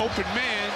open man.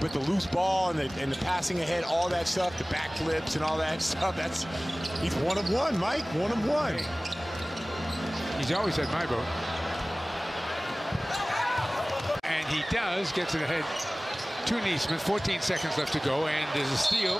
But the loose ball and the, and the passing ahead, all that stuff, the backflips and all that stuff, that's, he's one of one, Mike, one of one. He's always had my vote. And he does get to the head to Nesmith. 14 seconds left to go, and there's a steal.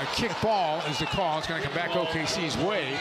A kick ball is the call. It's going to come back OKC's way.